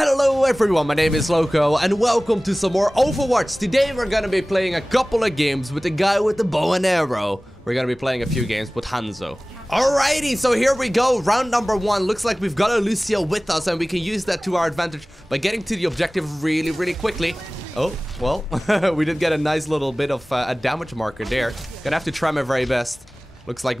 Hello everyone, my name is Lowko and welcome to some more Overwatch. Today we're gonna be playing a couple of games with the guy with the bow and arrow. We're gonna be playing a few games with Hanzo. Alrighty, so here we go, round number one. Looks like we've got a Lucio with us and we can use that to our advantage by getting to the objective really, really quickly. Oh, well, we did get a nice little bit of uh, a damage marker there. Gonna have to try my very best. Looks like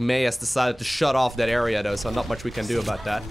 Mei has decided to shut off that area though, so not much we can do about that.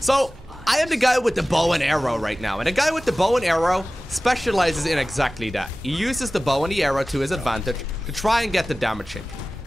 So, I am the guy with the bow and arrow right now, and the guy with the bow and arrow specializes in exactly that. He uses the bow and the arrow to his advantage to try and get the damage in.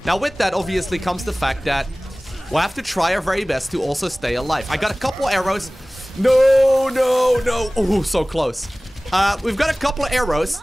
Now with that obviously comes the fact that we'll have to try our very best to also stay alive. I got a couple arrows. No, no, no. Oh, so close. Uh, we've got a couple of arrows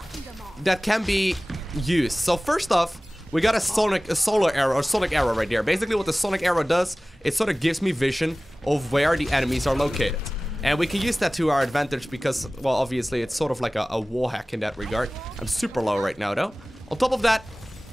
that can be used. So first off, we got a sonic, a solar arrow, a sonic arrow right there. Basically what the sonic arrow does, it sort of gives me vision of where the enemies are located. And we can use that to our advantage because, well, obviously it's sort of like a, a wall hack in that regard. I'm super low right now though. On top of that,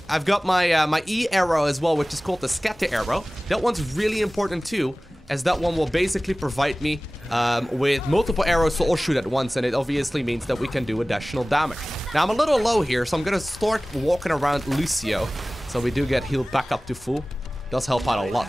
I've got my uh, my E arrow as well, which is called the scatter arrow. That one's really important too, as that one will basically provide me um, with multiple arrows to all shoot at once, and it obviously means that we can do additional damage. Now, I'm a little low here, so I'm gonna start walking around Lucio, so we do get healed back up to full. Does help out a lot.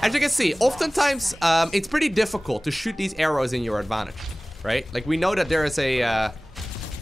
As you can see, oftentimes, um, it's pretty difficult to shoot these arrows in your advantage, right? Like, we know that there is a... Uh,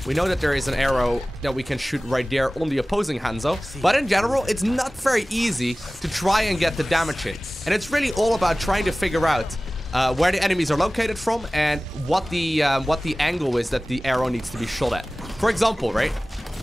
we know that there is an arrow that we can shoot right there on the opposing Hanzo. But in general, it's not very easy to try and get the damage in. And it's really all about trying to figure out uh, where the enemies are located from and what the um, what the angle is that the arrow needs to be shot at. For example, right?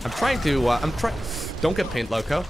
I'm trying to... Uh, I'm trying... Don't get paint, Lowko.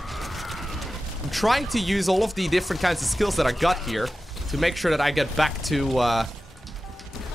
I'm trying to use all of the different kinds of skills that I got here to make sure that I get back to...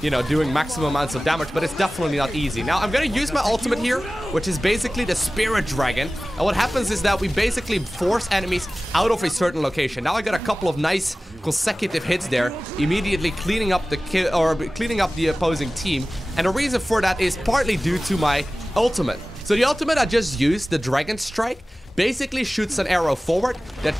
You know, doing maximum amounts of damage, but it's definitely not easy. Now, I'm gonna use my ultimate here, which is basically the Spirit Dragon. And what happens is that we basically force enemies out of a certain location. Now I got a couple of nice consecutive hits there, immediately cleaning up the or cleaning up the opposing team. And the reason for that is partly due to my ultimate. So the ultimate I just used, the Dragon Strike, basically shoots an arrow forward that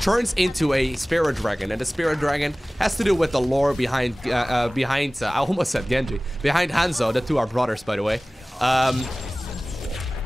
turns into a spirit dragon. And the spirit dragon has to do with the lore behind uh, uh, behind uh, I almost said Genji behind Hanzo. The two are brothers by the way. Um,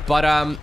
but um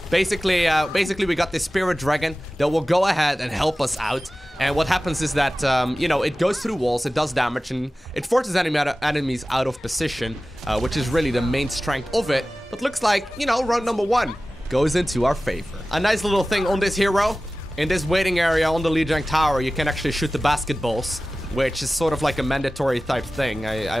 basically uh, basically we got this spirit dragon that will go ahead and help us out. And what happens is that um, you know it goes through walls it does damage and it forces enemy enemies out of position uh, which is really the main strength of it. But looks like you know round number one goes into our favor. A nice little thing on this hero. In this waiting area on the Lijiang Tower, you can actually shoot the basketballs, which is sort of like a mandatory type thing. I, I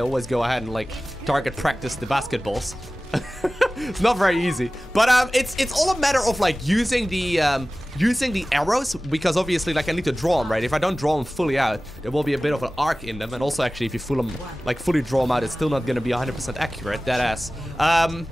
always go ahead and like target practice the basketballs. it's not very easy, but um, it's it's all a matter of like using the um, using the arrows because obviously like I need to draw them right. If I don't draw them fully out, there will be a bit of an arc in them, and also actually if you full them like fully draw them out, it's still not gonna be 100% accurate. That ass. Um,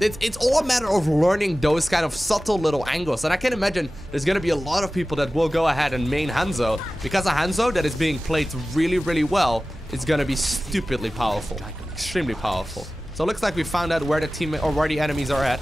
it's, it's all a matter of learning those kind of subtle little angles. And I can imagine there's going to be a lot of people that will go ahead and main Hanzo. Because a Hanzo that is being played really, really well is going to be stupidly powerful. Extremely powerful. So it looks like we found out where the team or where the enemies are at.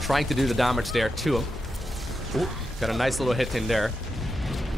Trying to do the damage there to. Ooh, got a nice little hit in there.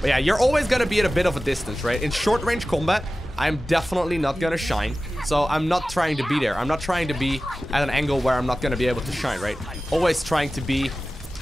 But yeah, you're always going to be at a bit of a distance, right? In short range combat, I'm definitely not gonna shine. So I'm not trying to be there. I'm not trying to be at an angle where I'm not gonna be able to shine, right? Always trying to be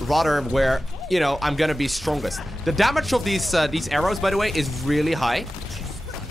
rather where, you know, I'm gonna be strongest. The damage of these uh, these arrows, by the way, is really high.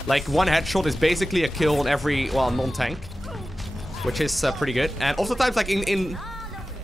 Like, one headshot is basically a kill on every, well, non-tank. Which is uh, pretty good. And oftentimes, like, in, in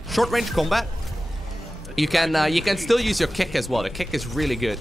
short-range combat, you can, uh, you can still use your kick as well. The kick is really good.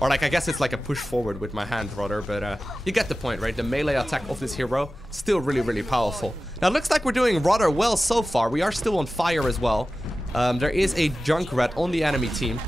Or like, I guess it's like a push forward with my hand rather, but uh, you get the point, right? The melee attack of this hero, still really, really powerful. Now, it looks like we're doing rather well so far. We are still on fire as well. Um, there is a Junkrat on the enemy team.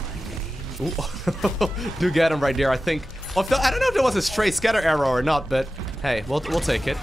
Do get him right there, I think. I don't know if there was a stray scatter arrow or not, but hey, we'll, we'll take it.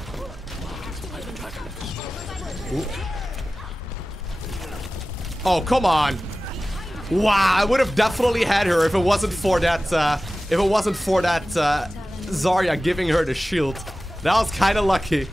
Ooh. Oh, come on. Wow, I would have definitely had her if it wasn't for that, uh, if it wasn't for that, uh, Zarya giving her the shield. That was kind of lucky.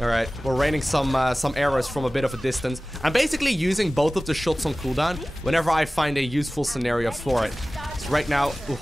Alright, we're raining some uh, some arrows from a bit of a distance. I'm basically using both of the shots on cooldown whenever I find a useful scenario for it. So right now, ooh,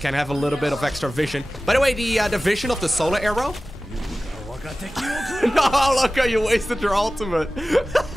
can have a little bit of extra vision. By the way, the uh, the vision of the solar arrow no, how you wasted your ultimate.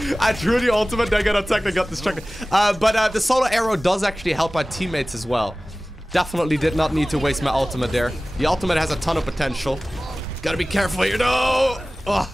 I drew the ultimate, then got attacked and got distracted. Uh, but uh, the solar arrow does actually help my teammates as well. Definitely did not need to waste my ultimate there. The ultimate has a ton of potential. Gotta be careful here. No! Ugh.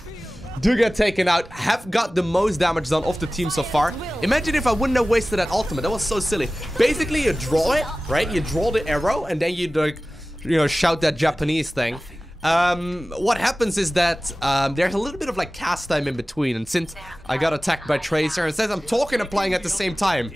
Do get taken out. Have got the most damage done off the team so far. Imagine if I wouldn't have wasted that ultimate. That was so silly. Basically, you draw it, right? You draw the arrow, and then you like, you know, shout that Japanese thing. Um, what happens is that um, there's a little bit of like cast time in between, and since I got attacked by Tracer, and since I'm talking and playing at the same time,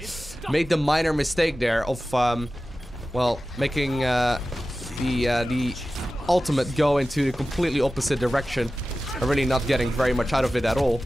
made the minor mistake there of, um, well, making uh, the uh, the ultimate go into the completely opposite direction. I'm really not getting very much out of it at all.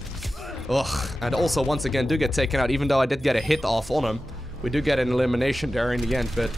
Ugh. And also, once again, do get taken out, even though I did get a hit off on him. We do get an elimination there in the end, but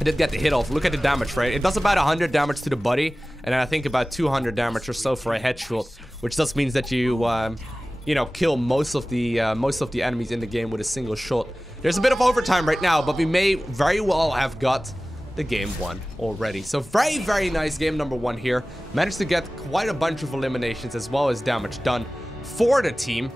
I did get the hit off. Look at the damage, right? It does about 100 damage to the body, and I think about 200 damage or so for a headshot, which just means that you, um, you know, kill most of the uh, most of the enemies in the game with a single shot. There's a bit of overtime right now, but we may very well have got the game won already. So very, very nice game number one here. Managed to get quite a bunch of eliminations as well as damage done for the team.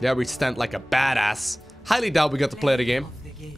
There we stand like a badass. Highly doubt we got to play the game.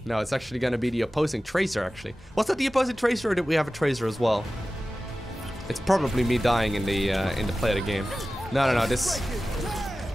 No, it's actually going to be the opposing Tracer, actually. Was that the opposing Tracer, or did we have a Tracer as well? It's probably me dying in the uh, in the play of the game. No, no, no. This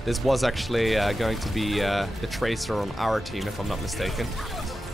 this was actually uh, going to be uh, the Tracer on our team, if I'm not mistaken.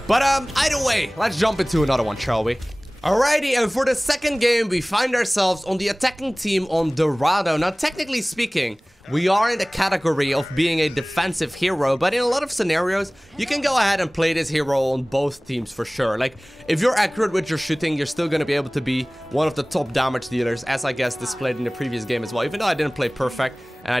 But um, either way, let's jump into another one, shall we? Alrighty, and for the second game, we find ourselves on the attacking team on Dorado. Now, technically speaking, we are in the category of being a defensive hero, but in a lot of scenarios, you can go ahead and play this hero on both teams for sure. Like, if you're accurate with your shooting, you're still going to be able to be one of the top damage dealers, as I guess displayed in the previous game as well. Even though I didn't play perfect, and I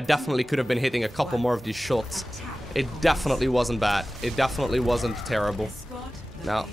definitely could have been hitting a couple more of these shots. It definitely wasn't bad. It definitely wasn't terrible. Now,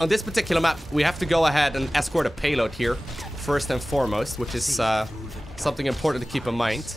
on this particular map, we have to go ahead and escort a payload here, first and foremost, which is uh, something important to keep in mind.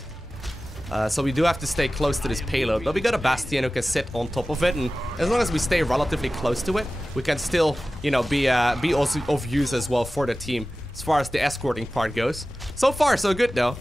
Uh, so we do have to stay close to this payload, but we got a Bastion who can sit on top of it, and as long as we stay relatively close to it, we can still, you know, be uh, be also of use as well for the team, as far as the escorting part goes. So far, so good though.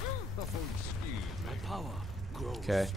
Okay.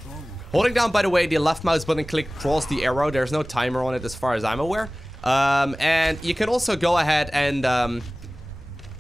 Holding down, by the way, the left mouse button click draws the arrow. There's no timer on it as far as I'm aware. Um, and you can also go ahead and, um,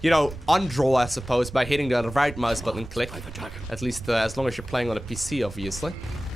you know, undraw, I suppose, by hitting the right mouse button click. At least uh, as long as you're playing on a PC, obviously.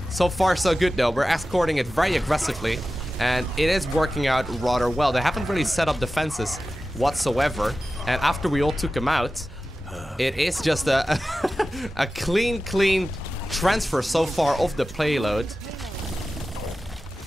So far, so good, though. We're escorting it very aggressively, and it is working out rather well. They haven't really set up defenses whatsoever, and after we all took them out, it is just a, a clean, clean transfer so far of the payload.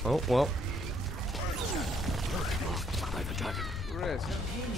Oh, well,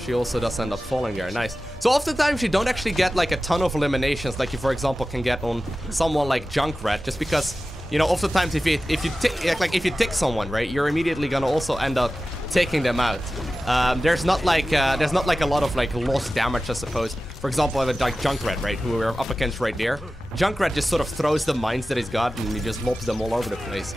She also does end up falling there. Nice. So oftentimes you don't actually get like a ton of eliminations like you for example can get on someone like Junkrat just because you know oftentimes if you if you tick like if you tick someone right you're immediately gonna also end up taking them out. Um, there's not like uh, there's not like a lot of like lost damage I suppose. For example, I have like Junkrat right who we're up against right there. Junkrat just sort of throws the mines that he's got and he just lobs them all over the place.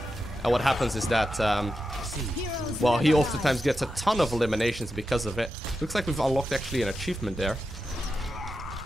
And what happens is that um, well, he oftentimes gets a ton of eliminations because of it. Looks like we've unlocked actually an achievement there.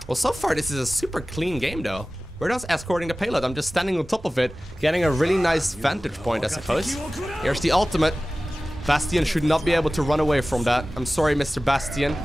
Well, so far this is a super clean game though. We're just escorting the payload. I'm just standing on top of it, getting a really nice vantage point, I suppose. Here's the ultimate. Bastion should not be able to run away from that. I'm sorry, Mr. Bastion.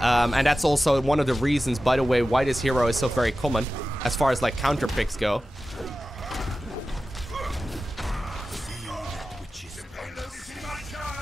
Um, and that's also one of the reasons, by the way, why this hero is so very common as far as like counter picks go.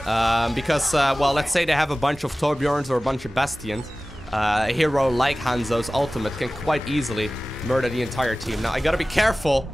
Um, because, uh, well, let's say they have a bunch of Torbjorns or a bunch of Bastions. Uh, a hero like Hanzo's ultimate can quite easily murder the entire team. Now, I gotta be careful.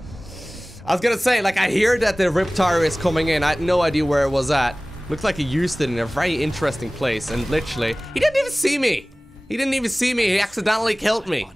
I was gonna say, like, I hear that the RIP-Tire is coming in. I had no idea where it was at. Looks like he used it in a very interesting place. And literally, he didn't even see me. He didn't even see me. He accidentally killed me.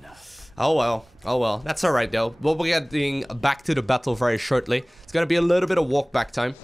Oh, well. Oh, well. That's alright, though. We'll be getting back to the battle very shortly. It's gonna be a little bit of walk back time.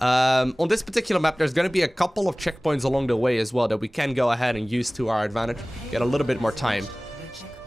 Um, on this particular map, there's going to be a couple of checkpoints along the way as well that we can go ahead and use to our advantage. Get a little bit more time.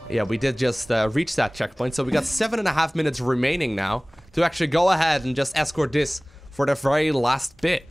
Yeah, we did just uh, reach that checkpoint, so we got seven and a half minutes remaining now to actually go ahead and just escort this for the very last bit.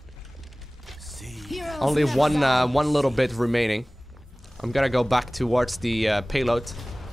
Only one, uh, one little bit remaining. I'm gonna go back towards the uh, payload,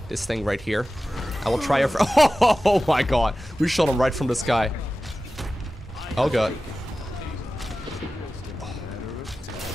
this thing right here. I will try it for- Oh my god. We shot him right from the sky. Oh god.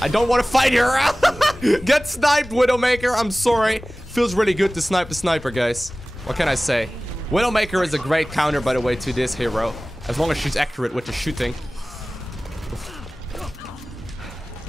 I don't want to fight here. Get sniped, Widowmaker. I'm sorry. Feels really good to snipe the sniper, guys. What can I say? Widowmaker is a great counter, by the way, to this hero. As long as she's accurate with the shooting.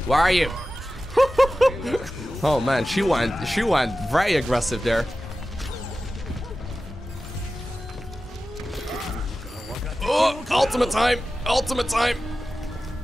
Where are you? oh man, she went she went very aggressive there. Oh, ultimate time! Ultimate time!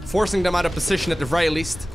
Forcing them out of position at the very least.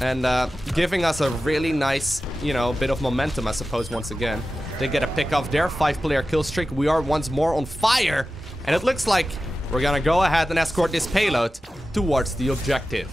And uh, giving us a really nice, you know, bit of momentum, I suppose, once again. They get a pick off their five player kill streak. We are once more on fire. And it looks like we're gonna go ahead and escort this payload towards the objective.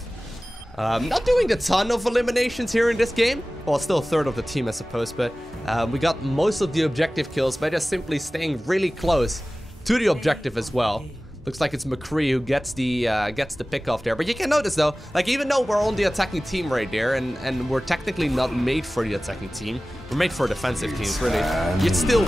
Um, not doing a ton of eliminations here in this game. Well, still a third of the team, I suppose, but um, we got most of the objective kills by just simply staying really close to the objective as well. Looks like it's McCree who gets the uh, gets the pick off there. But you can notice though, like even though we're on the attacking team right there, and and we're technically not made for the attacking team, we're made for defensive teams, really. It's still.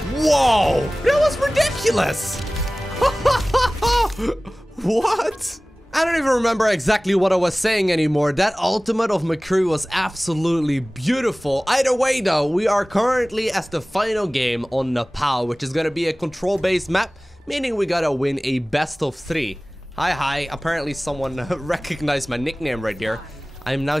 Whoa! That was ridiculous! what? I don't even remember exactly what I was saying anymore. That ultimate of McCree was absolutely beautiful. Either way though, we are currently as the final game on Nepal, which is gonna be a control-based map, meaning we gotta win a best of three. Hi, hi. Apparently someone recognized my nickname right there. I'm now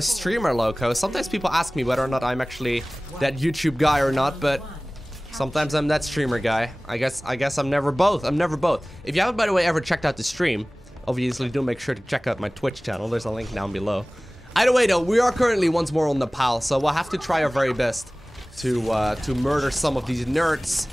Streamer Lowko. Sometimes people ask me whether or not I'm actually that YouTube guy or not, but sometimes I'm that streamer guy. I guess I guess I'm never both. I'm never both. If you haven't, by the way, ever checked out the stream, obviously do make sure to check out my Twitch channel. There's a link down below. Either way, though, we are currently once more on Nepal, so we'll have to try our very best to uh, to murder some of these nerds.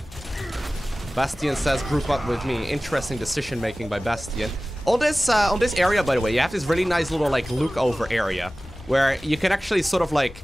Bastion says, "Group up with me." Interesting decision making by Bastion. On this uh, on this area, by the way, you have this really nice little like look over area where you can actually sort of like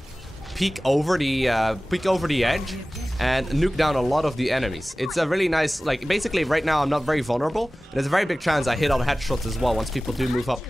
peek over the uh, peek over the edge and nuke down a lot of the enemies. It's a really nice, like, basically right now I'm not very vulnerable. There's a very big chance I hit the headshots as well once people do move up,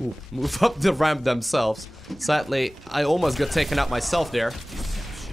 ooh, move up the ramp themselves. Sadly, I almost got taken out myself there.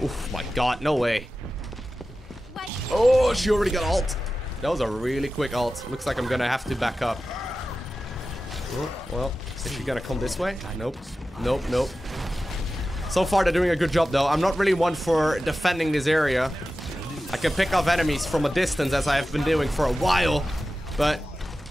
Oh my god, no way. Oh, she already got ult. That was a really quick ult. Looks like I'm gonna have to back up. Oh, well, is she gonna come this way? Nope. Nope, nope. So far, they're doing a good job, though. I'm not really one for defending this area. I can pick off enemies from a distance, as I have been doing for a while. But,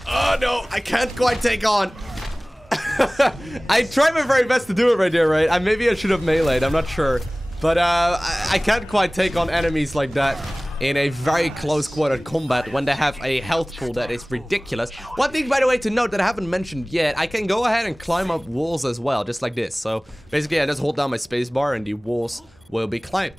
oh no, I can't quite take on. I tried my very best to do it right there, right? I, maybe I should have meleeed, I'm not sure. But uh, I, I can't quite take on enemies like that in a very close quarter combat when they have a health pool that is ridiculous. One thing, by the way, to note that I haven't mentioned yet, I can go ahead and climb up walls as well, just like this. So basically, I just hold down my spacebar and the walls will be climbed.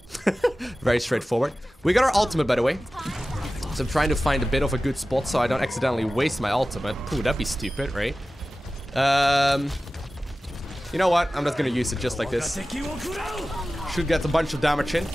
very straightforward. We got our ultimate, by the way. So I'm trying to find a bit of a good spot so I don't accidentally waste my ultimate. Ooh, that'd be stupid, right? Um, you know what? I'm just gonna use it just like this. Should get a bunch of damage in.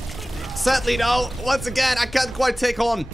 Sadly, though, once again, I can't quite take on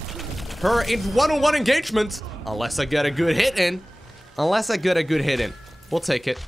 her in one-on-one -on -one engagement unless I get a good hit in. Unless I get a good hit in. We'll take it.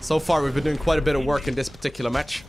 So far, we've been doing quite a bit of work in this particular match.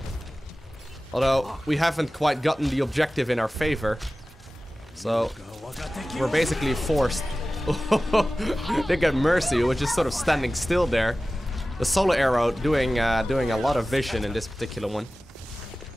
Although, we haven't quite gotten the objective in our favor. So, we're basically forced. they get Mercy, which is sort of standing still there. The Solar Arrow doing, uh, doing a lot of vision in this particular one.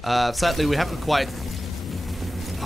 Uh, sadly, we haven't quite...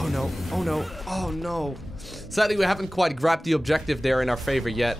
Oh no, oh no, oh no. Sadly, we haven't quite grabbed the objective there in our favor yet.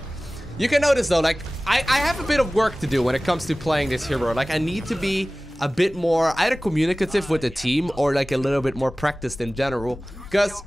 You can notice though, like, I, I have a bit of work to do when it comes to playing this hero. Like, I need to be a bit more either communicative with the team or like a little bit more practiced in general. Because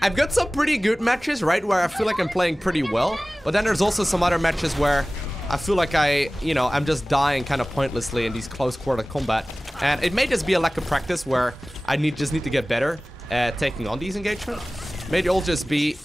I've got some pretty good matches, right, where I feel like I'm playing pretty well. But then there's also some other matches where I feel like I, you know, I'm just dying kind of pointlessly in these close quarter combat. And it may just be a lack of practice where I need just need to get better at taking on these engagements. Maybe I'll just be...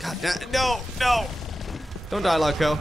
God, no, no! Don't die, Lowko.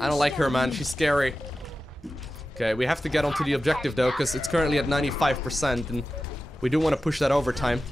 I don't like her, man. She's scary. Okay, we have to get onto the objective, though, because it's currently at 95%, and we do want to push that overtime.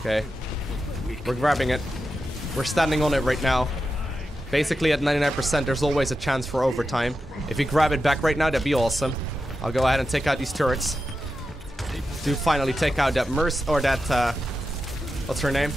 Okay. We're grabbing it. We're standing on it right now. Basically, at 99%, there's always a chance for overtime. If we grab it back right now, that'd be awesome. I'll go ahead and take out these turrets. Do finally take out that Merc or that uh what's her name?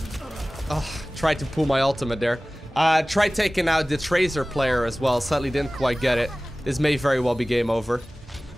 Oh, tried to pull my ultimate there. Uh tried taking out the Tracer player as well. Sadly didn't quite get it. This may very well be game over.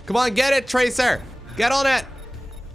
Come on, get it, Tracer! Get on it!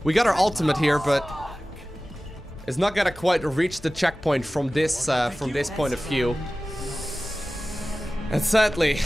We got our ultimate here, but it's not gonna quite reach the checkpoint from this uh, from this point of view. And sadly,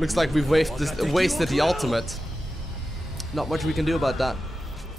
looks like we've wasted the ultimate. Not much we can do about that.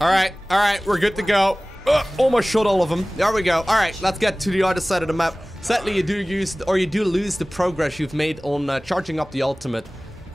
All right, all right, we're good to go. Uh, almost shot all of them. There we go. All right, let's get to the other side of the map. Sadly, you do use or you do lose the progress you've made on uh, charging up the ultimate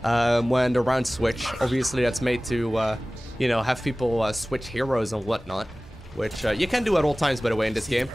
um, when the round switch. Obviously, that's made to uh, you know have people uh, switch heroes and whatnot, which uh, you can do at all times, by the way, in this game.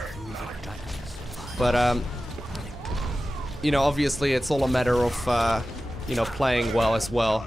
But um, you know, obviously, it's all a matter of uh, you know playing well as well.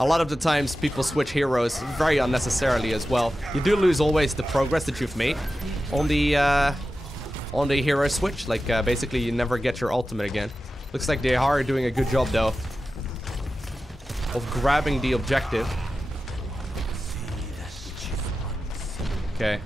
A lot of the times people switch heroes very unnecessarily as well. You do lose always the progress that you've made on the uh, on the hero switch. Like uh, basically you never get your ultimate again. Looks like they are doing a good job though of grabbing the objective. Okay.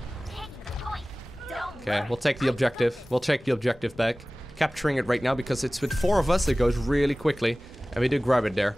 Okay, we'll take the objective. We'll take the objective back. Capturing it right now because it's with four of us. It goes really quickly. And we do grab it there.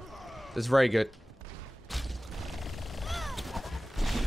It's very good.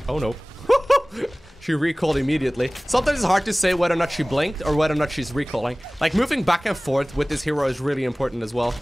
Oh no. she recalled immediately. Sometimes it's hard to say whether or not she blinked or whether or not she's recalling. Like moving back and forth with this hero is really important as well.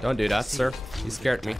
Don't do that, sir. You scared me.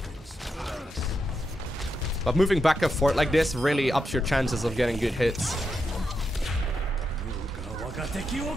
But moving back and forth like this really ups your chances of getting good hits.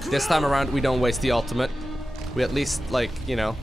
This time around, we don't waste the ultimate. We at least, like, you know,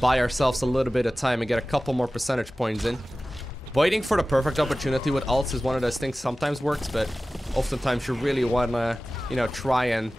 buy ourselves a little bit of time and get a couple more percentage points in. Waiting for the perfect opportunity with ults is one of those things sometimes works, but oftentimes you really want to, you know, try and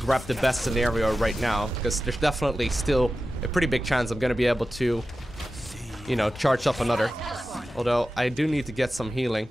grab the best scenario right now, because there's definitely still a pretty big chance I'm going to be able to, you know, charge up another. Although, I do need to get some healing.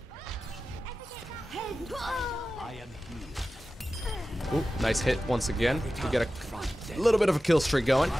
Ooh, nice hit once again. We get a little bit of a kill streak going.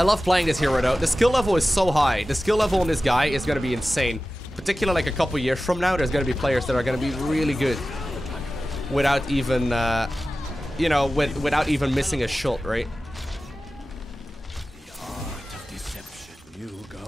I love playing this hero though. The skill level is so high. The skill level on this guy is going to be insane. Particularly like a couple years from now, there's going to be players that are going to be really good. Without even, uh, you know, with, without even missing a shot, right?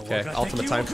Okay, ultimate time.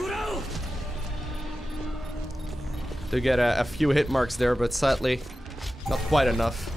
To get a, a few hit marks there, but sadly, not quite enough.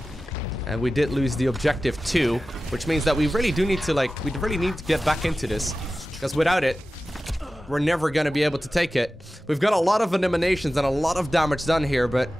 And we did lose the objective too, which means that we really do need to like, we really need to get back into this. Because without it, we're never going to be able to take it. We've got a lot of eliminations and a lot of damage done here, but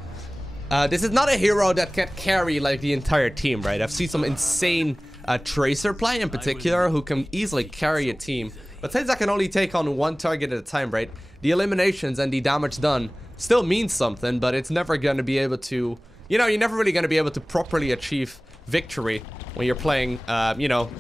uh, this is not a hero that can carry like the entire team, right? I've seen some insane uh, Tracer play in particular who can easily carry a team. But since I can only take on one target at a time, right? The eliminations and the damage done still means something, but it's never going to be able to you know, you're never really going to be able to properly achieve victory when you're playing, uh, you know,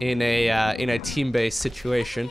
in a uh, in a team-based situation.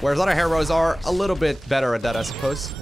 Whereas other heroes are a little bit better at that, I suppose.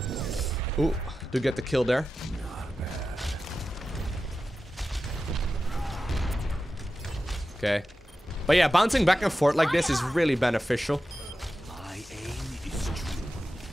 Ooh, do get the kill there. Okay. But yeah, bouncing back and forth like this is really beneficial.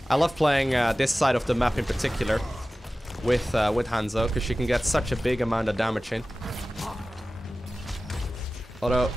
I love playing uh, this side of the map in particular with uh, with Hanzo because she can get such a big amount of damage in. Although,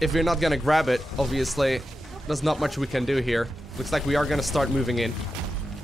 if you're not gonna grab it, obviously, there's not much we can do here. Looks like we are gonna start moving in.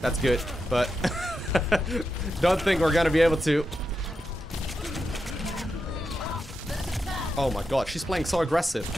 That's good, but don't think we're gonna be able to. Oh my god, she's playing so aggressive.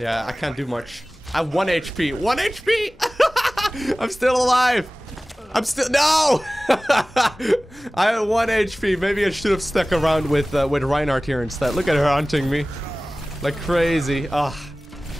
Yeah, I can't do much. I have 1 HP. 1 HP! I'm still alive! I'm still- No! I have 1 HP. Maybe I should have stuck around with uh, with Reinhardt here instead. Look at her hunting me. Like crazy. Ah,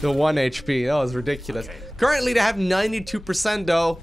the 1 HP. That was ridiculous. Currently, they have 92% though.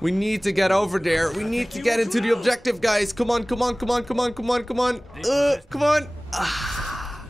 We need to get over there. We need to get into the objective, guys. Come on, come on, come on, come on, come on, come on. Uh, come on. Ah,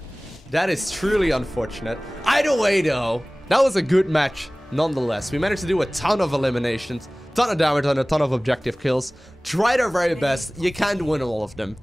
that is truly unfortunate. Either way, though, that was a good match nonetheless. We managed to do a ton of eliminations, ton of damage and a ton of objective kills. Tried our very best. You can't win all of them.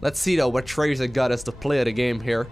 Let's see though what Tracer got us to play the game here.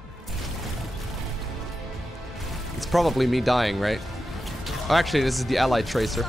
Probably me dying, right? Oh, actually, this is the allied tracer.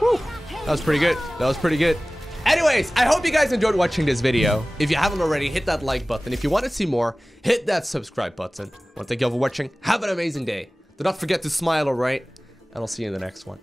That was pretty good. That was pretty good. Anyways, I hope you guys enjoyed watching this video. If you haven't already, hit that like button. If you want to see more, hit that subscribe button. I want thank you all for watching. Have an amazing day. Do not forget to smile, alright? And I'll see you in the next one.